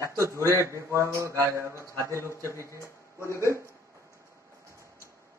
এত জোরে বেপরোয়া ছাদে লোক ওদিকে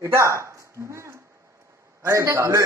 এটা? আরে ভালো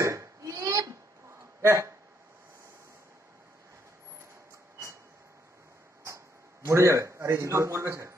মরে যাবে। আরে লোক মরবে স্যার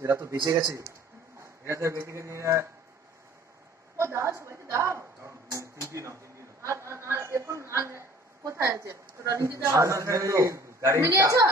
এরা তো বেঁচে গেছে। এটা স্যার বেসিক্যালি এরা ও দাও সবাইকে দাও। আর আর- আর এখন কোথায় আছে? রনিকে দাও। সামনে গাড়ি নিয়েছো?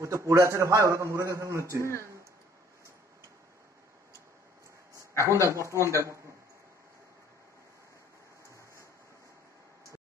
ও তো পড়ে আছে হয় ভাই ওরা তো মরে গেছে মনে হচ্ছে। এখন দেখ বর্তমান দেখ বর্তমান।